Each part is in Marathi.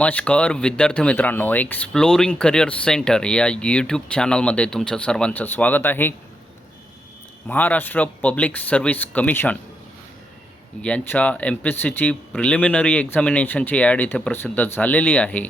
नमस्कार विद्यार्थी मित्रांनो एक्सप्लोरिंग करिअर सेंटर या यूट्यूब चॅनलमध्ये तुमचं सर्वांचं स्वागत आहे. महाराष्ट्र पब्लिक सर्व्हिस कमिशन यांच्या एम पी सीची प्रिलिमिनरी एक्झामिनेशनची ॲड इथे प्रसिद्ध झालेली आहे.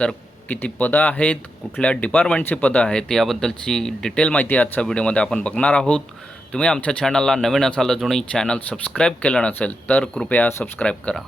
तर किती पदं आहेत कुठल्या डिपार्टमेंटची पदं आहेत याबद्दलची डिटेल माहिती आजच्या व्हिडिओमध्ये आपण बघणार आहोत. तुम्ही आमच्या चॅनलला नवीन असाल अजूनही चॅनल सबस्क्राईब केलं नसेल तर कृपया सबस्क्राईब करा.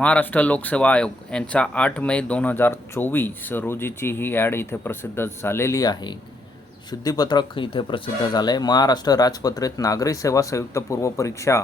महाराष्ट्र लोकसेवा आयोग यांच्या आठ मे दोन हजार चोवीस रोजीची ही ॲड इथे प्रसिद्ध झालेली आहे. शुद्धीपत्रक इथे प्रसिद्ध झालं आहे महाराष्ट्र राजपत्रित नागरी सेवा संयुक्त पूर्व परीक्षा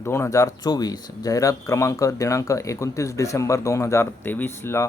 दोन हजार चोवीस जाहिरात क्रमांक दिनांक एकोणतीस डिसेंबर दोन हजार तेवीसला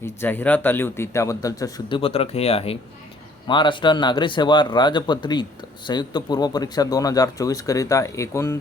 ही जाहिरात आली होती. त्याबद्दलचं शुद्धीपत्रक हे आहे. महाराष्ट्र नागरी सेवा राजपत्रित संयुक्त पूर्व परीक्षा दोन हजार चोवीसकरिता एकूण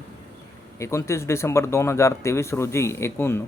एकोणतीस डिसेंबर दोन हजार तेवीस रोजी एकूण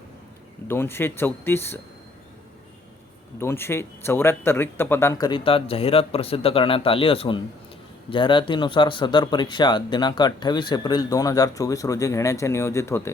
दोनशे चौतीस दोनशे चौऱ्याहत्तर रिक्त पदांकरिता जाहिरात प्रसिद्ध करण्यात आली असून जाहिरातीनुसार सदर परीक्षा दिनांक अठ्ठावीस एप्रिल दोन हजार चोवीस रोजी घेण्याचे नियोजित होते.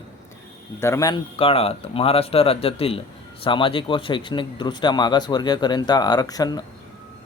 दरम्यान काळात महाराष्ट्र राज्यातील सामाजिक व शैक्षणिकदृष्ट्या मागासवर्गीयकरिता आरक्षण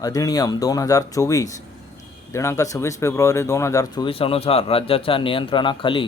अधिनियम दोन हजार चोवीस दिनांक सव्वीस फेब्रुवारी दोन हजार चोवीस अनुसार राज्याच्या नियंत्रणाखाली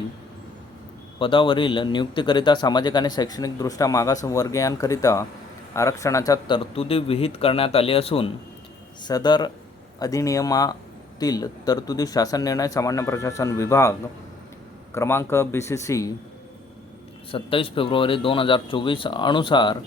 पदावरील नियुक्तीकरिता सामाजिक आणि शैक्षणिकदृष्ट्या मागासवर्गीयांकरिता आरक्षणाच्या तरतुदी विहित करण्यात आली असून सदर अधिनियमातील तरतुदी शासन निर्णय सामान्य प्रशासन विभाग क्रमांक बी सी सी सत्तावीस फेब्रुवारी दोन हजार चोवीस अनुसार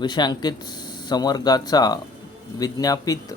विषयांकित संवर्गाचा विज्ञापित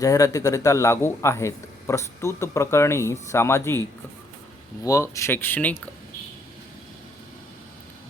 जाहिरातीकरिता लागू आहेत. प्रस्तुत प्रकरणी सामाजिक व शैक्षणिक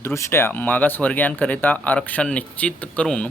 दृष्ट्या मागासवर्गीयांकरिता आरक्षण निश्चित करून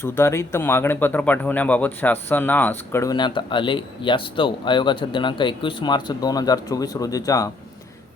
सुधारित मागणीपत्र पाठवण्याबाबत शासनास कळविण्यात आले. यास्तव आयोगाच्या दिनांक एकवीस मार्च दोन हजार चोवीस रोजीच्या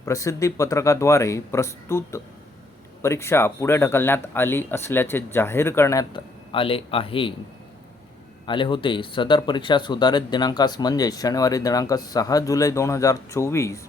प्रसिद्धी पत्रकाद्वारे प्रस्तुत परीक्षा पुढे ढकलण्यात आली असल्याचे जाहीर करण्यात आले आहे. आले होते. सदर परीक्षा सुधारित दिनांकास म्हणजे शनिवारी दिनांक सहा जुलै दोन हजार चोवीस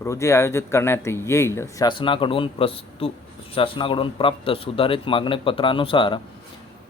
रोजी आयोजित करण्यात येईल. शासनाकडून प्रस्तु शासनाकडून प्राप्त सुधारित मागणीपत्रानुसार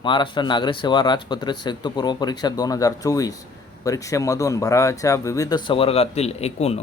महाराष्ट्र नागरी सेवा राजपत्रित संयुक्त पूर्व परीक्षा दोन हजार चोवीस परीक्षेमधून भराच्या विविध संवर्गातील एकूण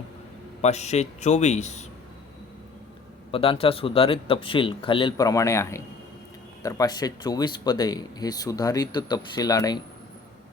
पाचशे चोवीस पदांचा सुधारित तपशील खालीलप्रमाणे आहे. तर पाचशे चोवीस पदे हे सुधारित तपशिलाने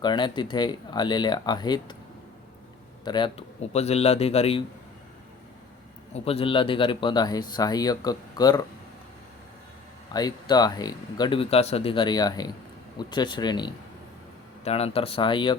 करण्यात इथे आलेले आहेत. तर यात उपजिल्हाधिकारी उपजिल्हाधिकारी पद आहे. सहाय्यक कर आयुक्त आहे. गट विकास अधिकारी आहे. उच्च श्रेणी. त्यानंतर सहाय्यक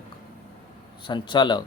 संचालक.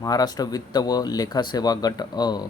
महाराष्ट्र वित्त व लेखा सेवा गट अ.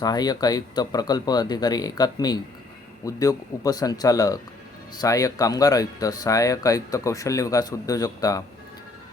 सहाय्यक आयुक्त प्रकल्प अधिकारी एकात्मिक. उद्योग उपसंचालक. सहाय्यक कामगार आयुक्त. सहाय्यक आयुक्त कौशल्य विकास उद्योजकता.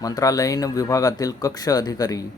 मंत्रालयीन विभागातील कक्ष अधिकारी.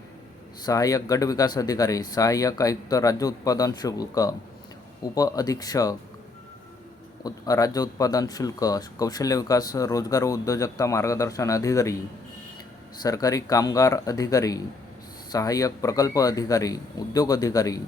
सहाय्यक गट विकास अधिकारी सहाय्यक आयुक्त राज्य उत्पादन शुल्क उप अधीक्षक उत राज्य उत्पादन शुल्क कौशल्य विकास रोजगार व उद्योजकता मार्गदर्शन अधिकारी सरकारी कामगार अधिकारी सहाय्यक प्रकल्प अधिकारी उद्योग अधिकारी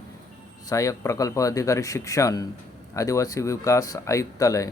सहाय्यक प्रकल्प अधिकारी शिक्षण आदिवासी विकास आयुक्तालय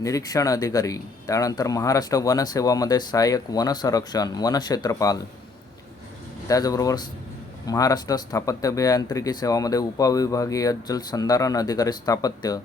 निरीक्षण अधिकारी त्यानंतर महाराष्ट्र वनसेवामध्ये सहाय्यक वनसंरक्षण वनक्षेत्रपाल त्याचबरोबर महाराष्ट्र स्थापत्य अभियांत्रिकी सेवामध्ये उपविभागीय जलसंधारण अधिकारी स्थापत्य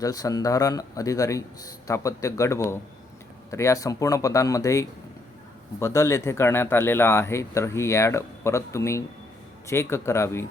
जलसंधारण अधिकारी स्थापत्य गडभ तर या संपूर्ण पदांमध्ये बदल येथे करण्यात आलेला आहे. तर ही ॲड परत तुम्ही चेक करावी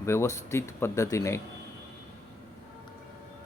व्यवस्थित पद्धतीने.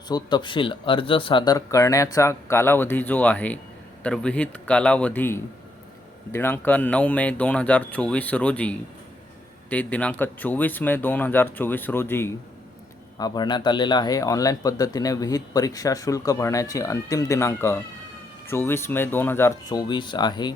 सो तपशील अर्ज सादर करण्याचा कालावधी जो आहे तर विहित कालावधी दिनांक नऊ मे दोन हजार चोवीस रोजी ते दिनांक चोवीस मे दोन हजार चोवीस रोजी हा भरण्यात आलेला आहे. ऑनलाईन पद्धतीने विहित परीक्षा शुल्क भरण्याची अंतिम दिनांक चोवीस मे दोन हजार चोवीस आहे.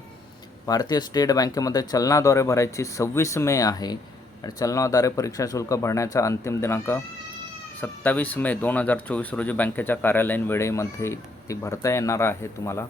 भारतीय स्टेट बँकेमध्ये चलनाद्वारे भरायची सव्वीस मे आहे. आणि चलनाद्वारे परीक्षा शुल्क भरण्याचा अंतिम दिनांक सत्तावीस मे दोन हजार चोवीस रोजी बँकेच्या कार्यालयीन वेळेमध्ये ती भरता येणार आहे तुम्हाला.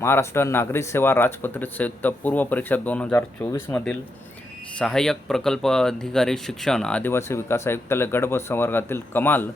महाराष्ट्र नागरी सेवा राजपत्रित संयुक्त पूर्व परीक्षा दोन हजार चोवीसमधील सहाय्यक प्रकल्प अधिकारी शिक्षण आदिवासी विकास आयुक्तालय गडब संवर्गातील कमाल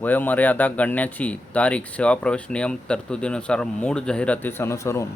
वयोमर्यादा गणण्याची तारीख सेवा प्रवेश नियम तरतुदीनुसार मूळ जाहिरातीस अनुसरून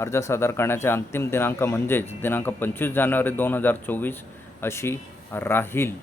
अर्ज सादर करण्याचे अंतिम दिनांक म्हणजेच दिनांक पंचवीस जानेवारी दोन हजार चोवीस अशी राहील.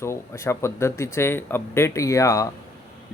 सो अशा पद्धतीचे अपडेट या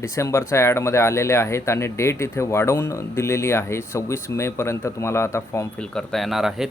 डिसेंबरच्या ॲडमध्ये आलेले आहेत आणि डेट इथे वाढवून दिलेली आहे. सव्वीस मेपर्यंत तुम्हाला आता फॉर्म फिल करता येणार आहेत.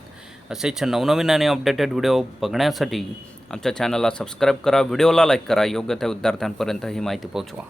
असेच नवनवीन आणि अपडेटेड व्हिडिओ बघण्यासाठी आमच्या चॅनलला सबस्क्राईब करा व्हिडिओला लाईक करा. योग्य त्या विद्यार्थ्यांपर्यंत ही माहिती पोहोचवा.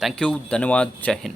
थँक्यू धन्यवाद जय हिंद.